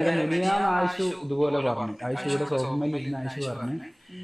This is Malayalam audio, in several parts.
മിനിയാന്ന് ആയിഷു ഇതുപോലെ പറഞ്ഞു. ആയിഷു ഇവിടെ സോഫമയിൽ ഇരുന്ന് ആയിഷു പറഞ്ഞു.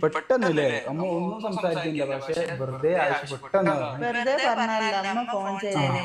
പെട്ടെന്നില്ലേ? അമ്മ ഒന്നും സംസാരിക്കില്ല. പക്ഷെ വെറുതെ ആയിഷു പെട്ടെന്ന് പറഞ്ഞു. വെറുതെ പറഞ്ഞല്ല അമ്മ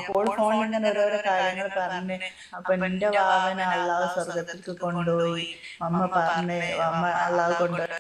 ഫോൺ ഫോണിൽ ഇങ്ങനെ ഓരോരോ കാര്യങ്ങൾ പറഞ്ഞു അപ്പൊ എന്റെ വാവനെ അള്ളാഹ് സ്വർഗത്തിലേക്ക് കൊണ്ടുപോയി. അമ്മ പറഞ്ഞു അമ്മ അള്ളാഹ് കൊണ്ടുപോയി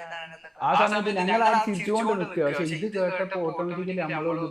ആ സമയത്ത് ഞങ്ങൾ ആ ചിരിച്ചുകൊണ്ട് നിൽക്കുക. പക്ഷെ ഇത് കേട്ടപ്പോ ഓട്ടോമാറ്റിക്കലി നമ്മളോട്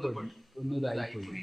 ഒന്ന് ഇതായി പോയി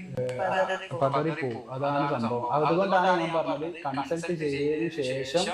പതറിപ്പോവും അതാണ് സംഭവം. അതുകൊണ്ടാണ് ഞാൻ പറഞ്ഞത് കൺസൾട്ട് ചെയ്തതിനു ശേഷം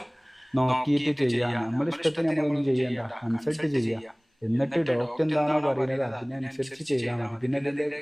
നോക്കിയിട്ട് ചെയ്യാം. നമ്മുടെ ഇഷ്ടത്തിന് നമ്മളൊന്നും ചെയ്യണ്ട. കൺസൾട്ട് ചെയ്യാം. എന്നിട്ട് ഡോക്ടർ എന്താണോ പറയുന്നത്? അതിനനുസരിച്ച് ചെയ്താൽ മതി. പിന്നെ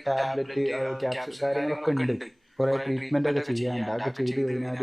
ടാബ്ലറ്റ് ക്യാപ്സൂൾ കാര്യങ്ങളൊക്കെ ഉണ്ട്. കുറെ ട്രീറ്റ്മെന്റ് ഒക്കെ ചെയ്യാനുണ്ട് അതൊക്കെ ചെയ്ത് കഴിഞ്ഞാൽ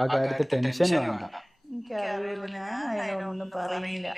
ആ കാര്യത്തിൽ ടെൻഷൻ വേണ്ട. എനിക്കറിയില്ല ഞാൻ അതിനൊന്നും പറയില്ല.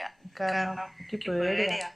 കാരണം എനിക്ക് പേടിയാ.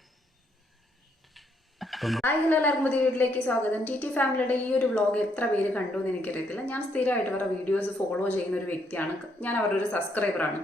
ഹായ് ഹലോ എല്ലാവർക്കും പുതിയ വീട്ടിലേക്ക് സ്വാഗതം. ടി ടി ഫാമിലിയുടെ ഈ ഒരു വ്ളോഗ് എത്ര പേര് കണ്ടു എന്ന് എനിക്കറിയത്തില്ല. ഞാൻ സ്ഥിരമായിട്ട് അവരുടെ വീഡിയോസ് ഫോളോ ചെയ്യുന്ന ഒരു വ്യക്തിയാണ്. ഞാൻ അവരുടെ ഒരു സബ്സ്ക്രൈബറാണ്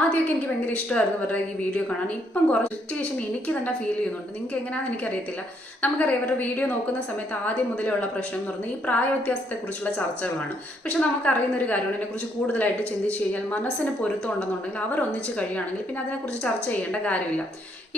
ആദ്യമൊക്കെ എനിക്ക് ഭയങ്കര ഇഷ്ടമായിരുന്നു അവരുടെ ഈ വീഡിയോ കാണാൻ. ഇപ്പം കുറച്ച് സിറ്റുവേഷൻ എനിക്ക് തന്നെ ഫീൽ ചെയ്യുന്നുണ്ട്. നിങ്ങൾക്ക് എങ്ങനെയാണെന്ന് എനിക്കറിയത്തില്ല. നമുക്കറിയാം ഇവരുടെ വീഡിയോ നോക്കുന്ന സമയത്ത് ആദ്യം മുതലേ ഉള്ള പ്രശ്നം എന്ന് പറഞ്ഞാൽ ഈ പ്രായ വ്യത്യാസത്തെക്കുറിച്ചുള്ള ചർച്ചകളാണ്. പക്ഷെ നമുക്കറിയുന്ന ഒരു കാര്യമാണ് ഇതിനെക്കുറിച്ച് കൂടുതലായിട്ട് ചിന്തിച്ച് കഴിഞ്ഞാൽ മനസ്സിന് പൊരുത്തം ഉണ്ടെന്നുണ്ടെങ്കിൽ അവർ ഒന്നിച്ച് കഴിയുകയാണെങ്കിൽ പിന്നെ അതിനെക്കുറിച്ച് ചർച്ച ചെയ്യേണ്ട കാര്യമില്ല.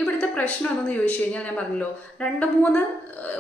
ഇവിടുത്തെ പ്രശ്നം എന്തെന്ന് ചോദിച്ചു കഴിഞ്ഞാൽ ഞാൻ പറഞ്ഞല്ലോ രണ്ട് മൂന്ന്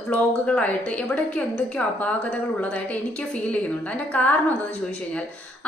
വ്ളോഗുകളായിട്ട് എവിടെയൊക്കെ എന്തൊക്കെയോ അപാകതകൾ ഉള്ളതായിട്ട് എനിക്ക് ഫീൽ ചെയ്യുന്നുണ്ട്. അതിന്റെ കാരണം എന്താണെന്ന് ചോദിച്ചു കഴിഞ്ഞാൽ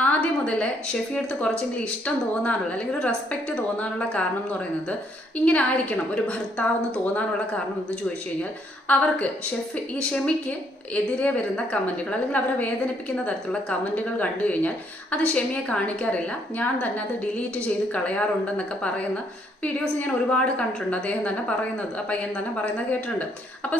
ആദ്യം മുതലേ ഷെഫിയെടുത്ത് കുറച്ചെങ്കിലും ഇഷ്ടം തോന്നാനുള്ള അല്ലെങ്കിൽ ഒരു റെസ്പെക്റ്റ് തോന്നാനുള്ള കാരണം എന്ന് പറയുന്നത് ഇങ്ങനെ ആയിരിക്കണം. ഒരു ഭർത്താവ് എന്ന് തോന്നാനുള്ള കാരണം എന്ന് ചോദിച്ചു കഴിഞ്ഞാൽ അവർക്ക് ഷെഫ് ഈ ഷെമിക്ക് എതിരെ വരുന്ന കമന്റുകൾ അല്ലെങ്കിൽ അവരെ വേദനിപ്പിക്കുന്ന തരത്തിലുള്ള കമന്റുകൾ കണ്ടു കഴിഞ്ഞാൽ അത് ക്ഷമയെ കാണിക്കാറില്ല. ഞാൻ തന്നെ അത് ഡിലീറ്റ് ചെയ്ത് കളയാറുണ്ടെന്നൊക്കെ പറയുന്ന വീഡിയോസ് ഞാൻ ഒരുപാട് കണ്ടിട്ടുണ്ട്. അദ്ദേഹം തന്നെ പറയുന്നത് ആ പയ്യൻ തന്നെ പറയുന്നത് കേട്ടിട്ടുണ്ട്. അപ്പോൾ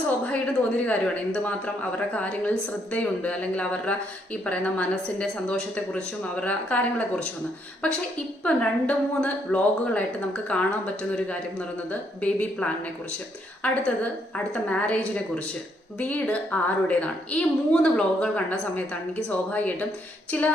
സ്വാഭാവികം തോന്നിയൊരു കാര്യമാണ് എന്തുമാത്രം അവരുടെ കാര്യങ്ങളിൽ ശ്രദ്ധയുണ്ട് അല്ലെങ്കിൽ അവരുടെ ഈ പറയുന്ന മനസ്സിന്റെ സന്തോഷത്തെക്കുറിച്ചും അവരുടെ കാര്യങ്ങളെക്കുറിച്ചും ഒന്ന് പക്ഷേ ഇപ്പം രണ്ട് മൂന്ന് വ്ളോഗുകളായിട്ട് നമുക്ക് കാണാൻ പറ്റുന്ന ഒരു കാര്യം എന്ന് പറയുന്നത് ബേബി പ്ലാനിനെ കുറിച്ച് അടുത്തത് അടുത്ത മാരേജിനെ കുറിച്ച് വീട് ആരുടേതാണ്? ഈ മൂന്ന് വ്ളോഗുകൾ കണ്ട സമയത്താണ് എനിക്ക് സ്വാഭാവികമായിട്ടും ചില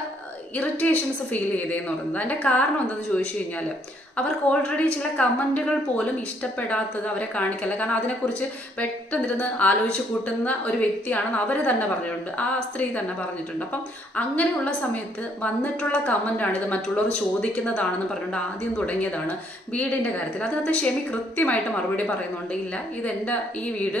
ഇറിറ്റേഷൻസ് ഫീൽ ചെയ്തതെന്ന് പറയുന്നത്. അതിന്റെ കാരണം എന്താണെന്ന് ചോദിച്ചു കഴിഞ്ഞാൽ അവർക്ക് ഓൾറെഡി ചില കമന്റുകൾ പോലും ഇഷ്ടപ്പെടാത്തത് അവരെ കാണിക്കല്ല. കാരണം അതിനെക്കുറിച്ച് പെട്ടെന്നിരുന്ന് ആലോചിച്ച് കൂട്ടുന്ന ഒരു വ്യക്തിയാണെന്ന് അവർ തന്നെ പറഞ്ഞിട്ടുണ്ട്. ആ സ്ത്രീ തന്നെ പറഞ്ഞിട്ടുണ്ട്. അപ്പം അങ്ങനെയുള്ള സമയത്ത് വന്നിട്ടുള്ള കമന്റാണ് ഇത് മറ്റുള്ളവർ ചോദിക്കുന്നതാണെന്ന് പറഞ്ഞുകൊണ്ട് ആദ്യം തുടങ്ങിയതാണ് വീടിന്റെ കാര്യത്തിൽ. അതിനകത്ത് ഷെമി കൃത്യമായിട്ട് മറുപടി പറയുന്നുണ്ട് ഇല്ല ഇതെന്റെ ഈ വീട്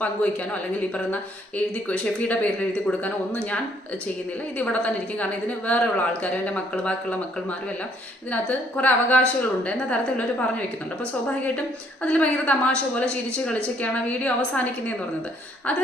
പങ്കുവയ്ക്കാനോ അല്ലെങ്കിൽ ഈ പറയുന്ന എഴുതി ഷെഫിയുടെ പേരിൽ എഴുതി കൊടുക്കാനോ ഒന്നും ഞാൻ ചെയ്യുന്നില്ല. ഇത് ഇവിടെ തന്നെ ഇരിക്കും. കാരണം ഇതിന് വേറെയുള്ള ആൾക്കാരും എന്റെ മക്കൾ ബാക്കിയുള്ള മക്കൾമാരും എല്ലാം ഇതിനകത്ത് കുറേ അവകാശങ്ങളുണ്ട് എന്ന തരത്തിലുള്ളവർ പറഞ്ഞു വെക്കുന്നുണ്ട്. അപ്പോൾ സ്വാഭാവികമായിട്ടും അതിൽ ഭയങ്കര തമാശ പോലെ ചിരിച്ച് കളിച്ചൊക്കെയാണ് വീഡിയോ അവസാനിക്കുന്നതെന്ന് പറഞ്ഞത്. അത്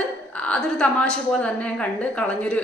അതൊരു തമാശ പോലെ തന്നെ കണ്ട് കളഞ്ഞൊരു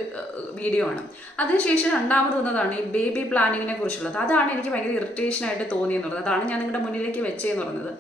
വീഡിയോ ആണ്. അതിനുശേഷം രണ്ടാമത് വന്നതാണ് ഈ ബേബി പ്ലാനിങ്ങിനെ കുറിച്ചുള്ളത്. അതാണ് എനിക്ക് ഭയങ്കര ഇറിറ്റേഷൻ ആയിട്ട് തോന്നിയെന്ന് പറഞ്ഞത്. അതാണ് ഞാൻ നിങ്ങളുടെ മുന്നിലേക്ക് വെച്ചതെന്ന് പറഞ്ഞത്.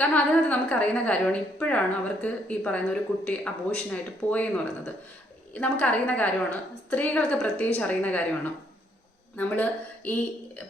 കാരണം അതിനകത്ത് നമുക്കറിയുന്ന കാര്യമാണ് ഇപ്പോഴാണ് അവർക്ക് ഈ പറയുന്ന ഒരു കുട്ടി അബോഷനായിട്ട് പോയെന്ന് പറയുന്നത്. നമുക്കറിയുന്ന കാര്യമാണ് സ്ത്രീകൾക്ക് പ്രത്യേകിച്ച് അറിയുന്ന കാര്യമാണ്. നമ്മൾ ഈ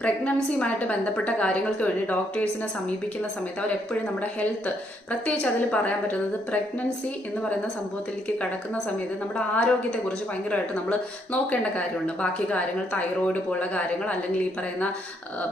പ്രഗ്നൻസിയുമായിട്ട് ബന്ധപ്പെട്ട കാര്യങ്ങൾക്ക് വേണ്ടി ഡോക്ടേഴ്സിനെ സമീപിക്കുന്ന സമയത്ത് അവരെപ്പോഴും നമ്മുടെ ഹെൽത്ത് പ്രത്യേകിച്ച് അതിൽ പറയാൻ പറ്റുന്നത് പ്രഗ്നൻസി എന്ന് പറയുന്ന സംഭവത്തിലേക്ക് കടക്കുന്ന സമയത്ത് നമ്മുടെ ആരോഗ്യത്തെക്കുറിച്ച് ഭയങ്കരമായിട്ട് നമ്മൾ നോക്കേണ്ട കാര്യമുണ്ട്. ബാക്കി കാര്യങ്ങൾ തൈറോയിഡ് പോലുള്ള കാര്യങ്ങൾ അല്ലെങ്കിൽ ഈ പറയുന്ന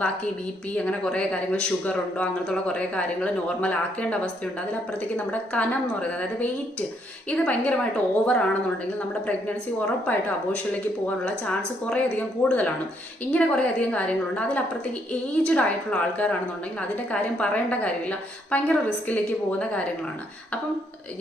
ബാക്കി ബി പി അങ്ങനെ കുറേ കാര്യങ്ങൾ ഷുഗർ ഉണ്ടോ അങ്ങനത്തുള്ള കുറേ കാര്യങ്ങൾ നോർമൽ ആക്കേണ്ട അവസ്ഥയുണ്ട്. അതിലപ്പുറത്തേക്ക് നമ്മുടെ കനം എന്ന് പറയുന്നത് അതായത് വെയിറ്റ് ഇത് ഭയങ്കരമായിട്ട് ഓവർ ആണെന്നുണ്ടെങ്കിൽ നമ്മുടെ പ്രഗ്നൻസി ഉറപ്പായിട്ടും അബോഷനിലേക്ക് പോകാനുള്ള ചാൻസ് കുറേയധികം കൂടുതലാണ്. ഇങ്ങനെ കുറേ അധികം കാര്യങ്ങളുണ്ട്. അതിലപ്പുറത്തേക്ക് ഏജ്ഡ് ആയിട്ടുള്ള ആൾക്കാരാണെന്നുണ്ടെങ്കിൽ അതിന്റെ കാര്യം പറയേണ്ട കാര്യമില്ല. ഭയങ്കര റിസ്ക്കിലേക്ക് പോകുന്ന കാര്യങ്ങളാണ്. അപ്പം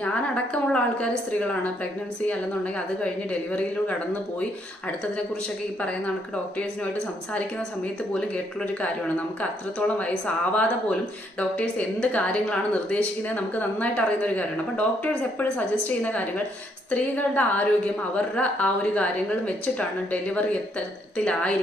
ഞാനടക്കമുള്ള ആൾക്കാർ സ്ത്രീകളാണ് പ്രഗ്നൻസി അല്ലെന്നുണ്ടെങ്കിൽ അത് കഴിഞ്ഞ് ഡെലിവറിയിലൂടെ കടന്നു പോയി അടുത്തതിനെക്കുറിച്ചൊക്കെ ഈ പറയുന്ന കണക്ക് ഡോക്ടേഴ്സിനുമായിട്ട് സംസാരിക്കുന്ന സമയത്ത് പോലും കേട്ടിട്ടുള്ളൊരു കാര്യമാണ്. നമുക്ക് അത്രത്തോളം വയസ്സാവാതെ പോലും ഡോക്ടേഴ്സ് എന്ത് കാര്യങ്ങളാണ് നിർദ്ദേശിക്കുന്നത് നമുക്ക് നന്നായിട്ട് അറിയുന്ന ഒരു കാര്യമാണ്. അപ്പം ഡോക്ടേഴ്സ് എപ്പോഴും സജസ്റ്റ് ചെയ്യുന്ന കാര്യങ്ങൾ സ്ത്രീകളുടെ ആരോഗ്യം അവരുടെ ആ ഒരു കാര്യങ്ങൾ വെച്ചിട്ടാണ് ഡെലിവറി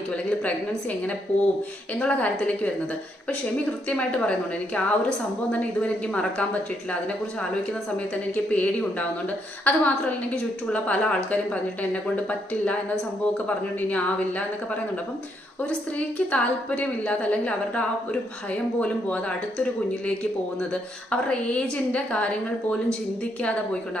എത്തത്തിലായിരിക്കും അല്ലെങ്കിൽ പ്രഗ്നൻസി എങ്ങനെ പോവും എന്നുള്ള കാര്യത്തിലേക്ക് വരുന്നത്. ഇപ്പൊ ഷെമി കൃത്യമായിട്ട് പറയുന്നുണ്ട് എനിക്ക് ആ ഒരു സംഭവം തന്നെ ഇതുവരെ എനിക്ക് മറക്കാൻ പറ്റിയിട്ടില്ല. അതിനെക്കുറിച്ച് ആലോചിക്കുന്ന സമയത്ത് തന്നെ എനിക്ക് പേടി ഉണ്ടാവുന്നുണ്ട്. അത് മാത്രമല്ല എനിക്ക് ചുറ്റുമുള്ള പല ആൾക്കാരും പറഞ്ഞിട്ട് എന്നെ കൊണ്ട് പറ്റില്ല എന്ന സംഭവമൊക്കെ പറഞ്ഞുകൊണ്ട് ഇനി ആവില്ല എന്നൊക്കെ പറയുന്നുണ്ട്. അപ്പം ഒരു സ്ത്രീക്ക് താല്പര്യമില്ലാതെ അല്ലെങ്കിൽ അവരുടെ ആ ഒരു ഭയം പോലും പോകാതെ അടുത്തൊരു കുഞ്ഞിലേക്ക് പോകുന്നത് അവരുടെ ഏജിന്റെ കാര്യങ്ങൾ പോലും ചിന്തിക്കാതെ പോയിക്കൊണ്ട്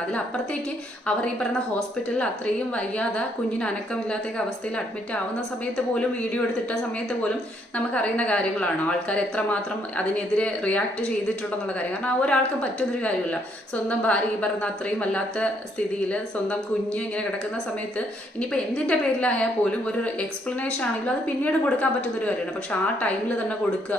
അതിലപ്പുറത്തേക്ക് അവർ ഈ പറയുന്ന ഹോസ്പിറ്റലിൽ അത്രയും വയ്യാതെ കുഞ്ഞിന് അനക്കമില്ലാത്ത അവസ്ഥയിൽ അഡ്മിറ്റ് ആവുന്ന സമയത്ത് പോലും വീഡിയോ എടുത്തിട്ട സമയത്ത് പോലും നമുക്കറിയുന്ന കാര്യങ്ങളാണ്. ആൾക്കാർ എത്രമാത്രം അതിനെതിരെ റിയാക്ട് ചെയ്തിട്ടുണ്ടെന്നുള്ള കാര്യം. കാരണം ആ ഒരാൾക്കും പറ്റുന്നൊരു കാര്യമില്ല. സ്വന്തം ഭാര്യ ഈ പറഞ്ഞ അത്രയും വല്ലാത്ത സ്ഥിതിയിൽ സ്വന്തം കുഞ്ഞ് ഇങ്ങനെ കിടക്കുന്ന സമയത്ത് ഇനിയിപ്പോൾ എന്തിന്റെ പേരിലായാൽ പോലും ഒരു എക്സ്പ്ലനേഷൻ ആണെങ്കിലും അത് പിന്നീട് കൊടുക്കാൻ പറ്റുന്നൊരു കാര്യമാണ്. പക്ഷെ ആ ടൈമിൽ തന്നെ കൊടുക്കുക.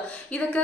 ഇതൊക്കെ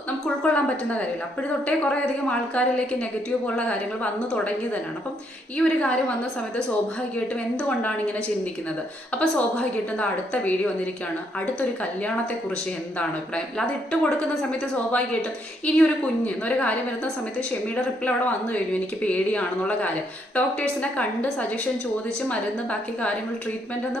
നമുക്ക് ഉൾക്കൊള്ളാൻ പറ്റുന്ന കാര്യമില്ല. അപ്പോഴും തൊട്ടേ കുറേയധികം ആൾക്കാരിലേക്ക് നെഗറ്റീവ് പോലുള്ള കാര്യങ്ങൾ വന്നു തുടങ്ങി തന്നെയാണ്. അപ്പം ഈ ഒരു കാര്യം വന്ന സമയത്ത് സ്വാഭാവികമായിട്ടും എന്തുകൊണ്ടാണ് ഇങ്ങനെ ചിന്തിക്കുന്നത്? അപ്പോൾ സ്വാഭാവികമായിട്ടും അടുത്ത വീഡിയോ വന്നിരിക്കുകയാണ്. അടുത്തൊരു കല്യാണത്തെക്കുറിച്ച് എന്താണ് അഭിപ്രായം? അത് ഇട്ട് കൊടുക്കുന്ന സമയത്ത് സ്വാഭാവികമായിട്ടും ഇനി ഒരു കുഞ്ഞ് എന്നൊരു കാര്യം വരുന്ന സമയത്ത് ഷെമിയുടെ റിപ്ലൈ അവിടെ വന്നു കഴിഞ്ഞു. എനിക്ക് പേടിയാണെന്നുള്ള കാര്യം. ഡോക്ടേഴ്സിനെ കണ്ട് സജഷൻ ചോദിച്ച് മരുന്ന് ബാക്കി കാര്യങ്ങൾ ട്രീറ്റ്മെന്റ് എന്ന്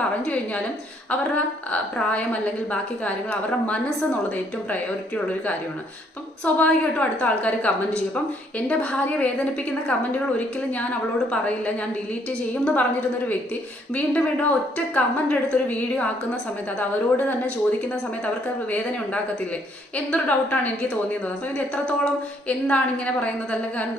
പറഞ്ഞു കഴിഞ്ഞാലും അവരുടെ പ്രായം അല്ലെങ്കിൽ ബാക്കി കാര്യങ്ങൾ അവരുടെ മനസ്സെന്നുള്ളത് ഏറ്റവും പ്രയോറിറ്റി ഉള്ള ഒരു കാര്യമാണ്. അപ്പം സ്വാഭാവികമായിട്ടും അടുത്ത ആൾക്കാർ കമന്റ് ചെയ്യും. അപ്പം എന്റെ ഭാര്യ വേദനിപ്പിക്കുന്ന കമന്റുകൾ ഒരിക്കലും ഞാൻ അവളോട് പറയില്ല. ഞാൻ ഡിലീറ്റ് ചെയ്യും എന്ന് പറഞ്ഞിരുന്ന ഒരു വ്യക്തി വീണ്ടും വീണ്ടും ഒറ്റ കമന്റ് എടുത്തൊരു വീഡിയോ ആക്കുന്ന അത് അവരോട് തന്നെ ചോദിക്കുന്ന സമയത്ത് അവർക്ക് വേദന ഉണ്ടാക്കത്തില്ലേ? എന്തൊരു ഡൗട്ടാണ് എനിക്ക് തോന്നിയത്. അപ്പോൾ ഇത് എത്രത്തോളം എന്താണ് ഇങ്ങനെ പറയുന്നത്? അല്ലെങ്കിൽ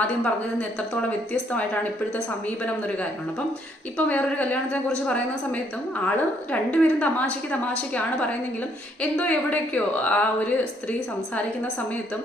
ആദ്യം പറഞ്ഞതിൽ നിന്ന് എത്രത്തോളം വ്യത്യസ്തമായിട്ടാണ് ഇപ്പോഴത്തെ സമീപനം എന്നൊരു കാര്യമാണ്. അപ്പം ഇപ്പം വേറൊരു കല്യാണത്തിനെ കുറിച്ച് പറയുന്ന സമയത്തും ആൾ രണ്ടുപേരും തമാശയ്ക്ക് തമാശയ്ക്കാണ് പറയുന്നെങ്കിലും എന്തോ എവിടേക്കോ ആ ഒരു സ്ത്രീ സംസാരിക്കുന്ന സമയത്തും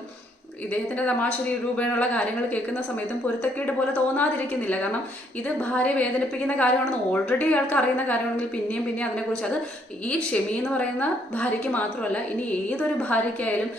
ഇദ്ദേഹത്തിന്റെ തമാശ രൂപേണുള്ള കാര്യങ്ങൾ കേൾക്കുന്ന സമയത്തും പൊരുത്തക്കേട് പോലെ തോന്നാതിരിക്കുന്നില്ല. കാരണം ഇത് ഭാര്യ വേദനിപ്പിക്കുന്ന കാര്യമാണെന്ന് ഓൾറെഡി അയാൾക്ക് അറിയുന്ന കാര്യമാണെങ്കിൽ പിന്നെയും പിന്നെയും അതിനെക്കുറിച്ച് അത് ഈ ഷെമി എന്ന് പറയുന്ന ഭാര്യയ്ക്ക് മാത്രമല്ല ഇനി ഏതൊരു ഭാര്യയ്ക്കായാലും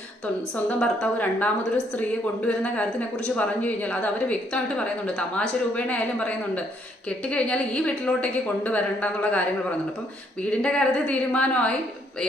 സ്വന്തം ഭർത്താവ് രണ്ടാമതൊരു സ്ത്രീയെ കൊണ്ടുവരുന്ന കാര്യത്തിനെ കുറിച്ച് പറഞ്ഞു കഴിഞ്ഞാൽ അത് അവർ വ്യക്തമായിട്ട് പറയുന്നുണ്ട്. തമാശ രൂപേണ ആയാലും പറയുന്നുണ്ട്. കെട്ടിക്കഴിഞ്ഞാൽ ഈ വീട്ടിലോട്ടേക്ക് കൊണ്ടുവരണ്ട എന്നുള്ള കാര്യങ്ങൾ പറയുന്നുണ്ട്. അപ്പം വീടിന്റെ കാര്യത്തിൽ തീരുമാനമായി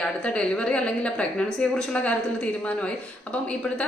അടുത്ത ഡെലിവറി അല്ലെങ്കിൽ പ്രഗ്നൻസിയെ കുറിച്ചുള്ള കാര്യത്തിൽ തീരുമാനമായി. അപ്പം ഇപ്പോഴത്തെ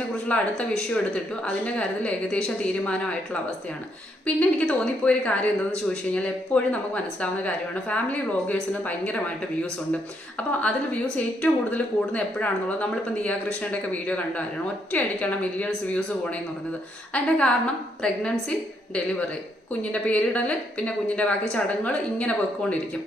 മാരേജിനെ കുറിച്ചുള്ള അടുത്ത വിഷയം എടുത്തിട്ടു. അതിന്റെ കാര്യത്തിൽ ഏകദേശം തീരുമാനമായിട്ടുള്ള അവസ്ഥയാണ്. പിന്നെ എനിക്ക് തോന്നിപ്പോയൊരു കാര്യം എന്താണെന്ന് ചോദിച്ചു കഴിഞ്ഞാൽ എപ്പോഴും നമുക്ക് മനസ്സിലാവുന്ന കാര്യമാണ്. ഫാമിലി വ്ളോഗേഴ്സിന് ഭയങ്കരമായിട്ട് വ്യൂസ് ഉണ്ട്. അപ്പോൾ അതിൽ വ്യൂസ് ഏറ്റവും കൂടുതൽ കൂടുന്നത് എപ്പോഴാണെന്നുള്ളത് നമ്മളിപ്പോൾ നിയ കൃഷ്ണന്റെ ഒക്കെ വീഡിയോ കണ്ടായിരുന്നു ഒറ്റയടിക്കാണ് മില്യൺസ് വ്യൂസ് പോണേന്ന് പറഞ്ഞത്. അതിന്റെ കാരണം പ്രഗ്നൻസി ഡെലിവറി കുഞ്ഞിന്റെ പേരിടൽ പിന്നെ കുഞ്ഞിന്റെ ബാക്കി ചടങ്ങുകൾ ഇങ്ങനെ പോയിക്കൊണ്ടിരിക്കും.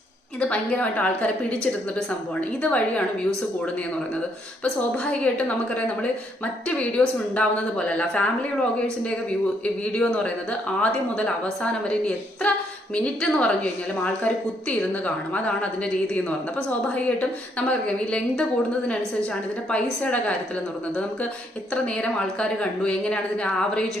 ഇത് ഭയങ്കരമായിട്ട് ആൾക്കാരെ പിടിച്ചിരുന്നൊരു സംഭവമാണ്. ഇത് വഴിയാണ് വ്യൂസ് കൂടുന്നതെന്ന് പറയുന്നത്. അപ്പോൾ സ്വാഭാവികമായിട്ടും നമുക്കറിയാം നമ്മൾ മറ്റ് വീഡിയോസ് ഉണ്ടാവുന്നത് പോലെയല്ല ഫാമിലി വ്ളോഗേഴ്സിന്റെയൊക്കെ വ്യൂ വീഡിയോ എന്ന് പറയുന്നത് ആദ്യം മുതൽ അവസാനം വരെ ഇനി എത്ര മിനിറ്റ് എന്ന് പറഞ്ഞു കഴിഞ്ഞാലും ആൾക്കാർ കുത്തിയിരുന്ന് കാണും. അതാണ് അതിന്റെ രീതി എന്ന് പറയുന്നത്. അപ്പോൾ സ്വാഭാവികമായിട്ടും നമുക്കറിയാം ഈ ലെങ്ത് കൂടുന്നതിനനുസരിച്ചാണ് ഇതിന്റെ പൈസയുടെ കാര്യത്തിൽ പറയുന്നത് നമുക്ക് എത്ര നേരം ആൾക്കാർ കണ്ടു എങ്ങനെയാണ് ഇതിന്റെ ആവറേജ്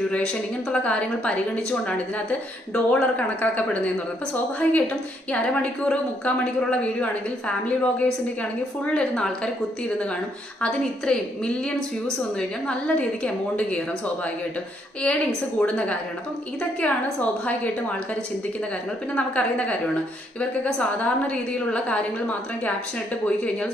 ഡ്യൂറേഷൻ ഇങ്ങനത്തുള്ള കാര്യങ്ങൾ പരിഗണിച്ചുകൊണ്ടാണ് ഇതിനകത്ത് ഡോളർ കണക്കാക്കപ്പെടുന്നതെന്ന് പറയുന്നത്. അപ്പോൾ സ്വാഭാവികമായിട്ടും ഈ അരമണിക്കൂർ മുക്കാൽ മണിക്കൂറുള്ള വീഡിയോ ആണെങ്കിൽ ഫാമിലി വ്ളോഗേഴ്സിന്റെ ഒക്കെ ആണെങ്കിൽ ഫുൾ ഇരുന്ന് ആൾക്കാർ കുത്തിയിരുന്ന് കാണും. അതിന് ഇത്രയും മില്യൺസ് വ്യൂസ് വന്നു കഴിഞ്ഞാൽ നല്ല രീതിക്ക് എമൗണ്ട് കയറും സ്വാഭാവികമായിട്ടും. ഏണിങ്സ് കൂടുന്ന കാര്യമാണ്. അപ്പം ഇതൊക്കെയാണ് സ്വാഭാവികമായിട്ടും ആൾക്കാർ ചിന്തിക്കുന്ന കാര്യങ്ങൾ. പിന്നെ നമുക്കറിയുന്ന കാര്യമാണ്. ഇവർക്കൊക്കെ സാധാരണ രീതിയിലുള്ള കാര്യങ്ങൾ മാത്രം ക്യാപ്ഷൻ ഇട്ട് പോയി കഴിഞ്ഞാൽ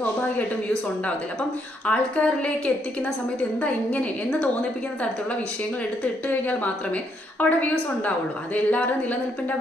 സ്വാഭാവികമായിട്ടും വ്യൂസ് ഉണ്ടാവത്തില്ല. അപ്പം ആൾക്കാരിലേക്ക് എത്തിക്കുന്ന സമയത്ത് എന്താ ഇങ്ങനെ എന്ന് തോന്നിപ്പിക്കുന്ന തരത്തിലുള്ള വിഷയങ്ങൾ എടുത്ത് ഇട്ട് കഴിഞ്ഞാൽ മാത്രമേ അവിടെ വ്യൂസ് ഉണ്ടാവുള്ളൂ. അത് എല്ലാവരുടെയും നിലനിൽപ്പിന്റെ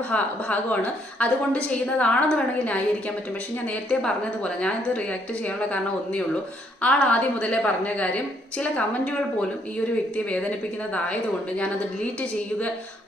ഭാഗമാണ്. അതുകൊണ്ട് ചെയ്യുന്നതാണെന്ന് വേണമെങ്കിൽ ന്യായീകരിക്കാൻ പറ്റും. പക്ഷെ ഞാൻ നേരത്തെ പറഞ്ഞതുപോലെ ഞാൻ ഇത് റിയാക്ട് ചെയ്യാനുള്ള കാരണം ഒന്നേ ഉള്ളൂ. ആൾ ആദ്യം മുതലേ പറഞ്ഞ കാര്യം ചില കമന്റുകൾ പോലും ഈ ഒരു വ്യക്തിയെ വേദനിപ്പിക്കുന്നതായതുകൊണ്ട് ഞാനത് ഡിലീറ്റ് ചെയ്യുക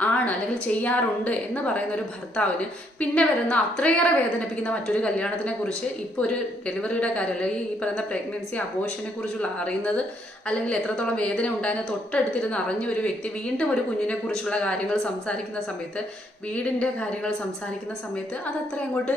ആണ് അല്ലെങ്കിൽ ചെയ്യാറുണ്ട് എന്ന് പറയുന്ന ഒരു ഭർത്താവിന് പിന്നെ വരുന്ന അത്രയേറെ വേദനിപ്പിക്കുന്ന മറ്റൊരു കല്യാണത്തിനെ കുറിച്ച് ഇപ്പോൾ ഒരു ഡെലിവറിയുടെ കാര്യം അല്ലെങ്കിൽ ഈ പറയുന്ന പ്രഗ്നൻസി അബോഷനെ കുറിച്ചുള്ള അറിയുന്നത് അല്ലെങ്കിൽ എത്രത്തോളം വേദന ഉണ്ടായെന്ന് തൊട്ടടുത്തിരുന്ന് അറിഞ്ഞ ഒരു വ്യക്തി വീണ്ടും ഒരു കുഞ്ഞിനെ കുറിച്ചുള്ള കാര്യങ്ങൾ സംസാരിക്കുന്ന സമയത്ത് വീടിന്റെ കാര്യങ്ങൾ സംസാരിക്കുന്ന സമയത്ത് അത് അത്ര അങ്ങോട്ട്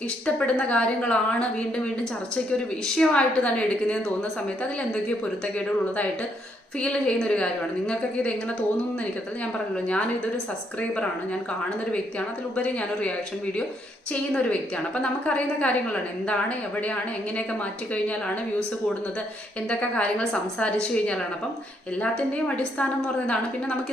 ഇഷ്ടപ്പെടുന്ന കാര്യങ്ങളാണ് വീണ്ടും വീണ്ടും ചർച്ചയ്ക്ക് ഒരു വിഷയമായിട്ട് തന്നെ എടുക്കുന്നതെന്ന് തോന്നുന്ന സമയത്ത് അതിൽ എന്തൊക്കെയോ പൊരുത്തക്കേടുകൾ ഉള്ളതായിട്ട് ഫീൽ ചെയ്യുന്ന ഒരു കാര്യമാണ്. നിങ്ങൾക്കൊക്കെ ഇത് എങ്ങനെ തോന്നുന്നു എന്ന് എനിക്കത്തില്ല ഞാൻ പറഞ്ഞല്ലോ. ഞാൻ ഇതൊരു സബ്സ്ക്രൈബറാണ് ഞാൻ കാണുന്ന ഒരു വ്യക്തിയാണ്. അതിലുപരി ഞാനൊരു റിയാക്ഷൻ വീഡിയോ ചെയ്യുന്ന ഒരു വ്യക്തിയാണ്. അപ്പം നമുക്കറിയുന്ന കാര്യങ്ങളാണ്. എന്താണ് എവിടെയാണ് എങ്ങനെയൊക്കെ മാറ്റി കഴിഞ്ഞാലാണ് വ്യൂസ് കൂടുന്നത് എന്തൊക്കെ കാര്യങ്ങൾ സംസാരിച്ചു കഴിഞ്ഞാലാണ്. അപ്പം എല്ലാത്തിന്റെയും അടിസ്ഥാനം എന്ന് പറയുന്നതാണ് പിന്നെ നമുക്ക്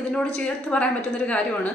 ഇതിനോട് ചേർത്ത് പറയാൻ പറ്റുന്നൊരു കാര്യമാണ്.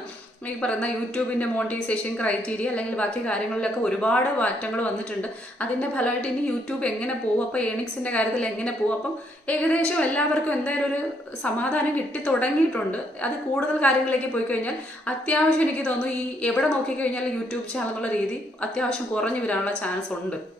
ഈ പറയുന്ന യൂട്യൂബിന്റെ മോണിറ്റൈസേഷൻ ക്രൈറ്റീരിയ അല്ലെങ്കിൽ ബാക്കി കാര്യങ്ങളിലൊക്കെ ഒരുപാട് മാറ്റങ്ങൾ വന്നിട്ടുണ്ട്. അതിന്റെ ഫലമായിട്ട് ഇനി യൂട്യൂബ് എങ്ങനെ പോകും? അപ്പോൾ ഏണിങ്സിന്റെ കാര്യത്തിൽ എങ്ങനെ പോകും? അപ്പം ഏകദേശം എല്ലാവർക്കും എന്തായാലും ഒരു സമാധാനം കിട്ടി തുടങ്ങിയിട്ടുണ്ട്. അത് കൂടുതൽ കാര്യങ്ങളിലേക്ക് പോയി കഴിഞ്ഞാൽ അത്യാവശ്യം എനിക്ക് തോന്നുന്നു ഈ എവിടെ നോക്കിക്കഴിഞ്ഞാൽ യൂട്യൂബ് ചാനൽ എന്നുള്ള രീതി അത്യാവശ്യം കുറഞ്ഞു വരാനുള്ള ചാൻസ് ഉണ്ട്.